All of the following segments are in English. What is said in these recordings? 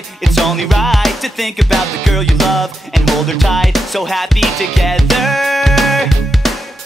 life It's only right to think about the girl you love And hold her tight, so happy together.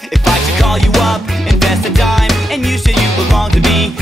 If I should call you up, invest a dime And you said you belong to me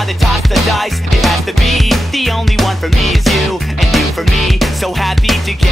how to toss the dice. It has to be. The only one for me is you And you for me. So happy together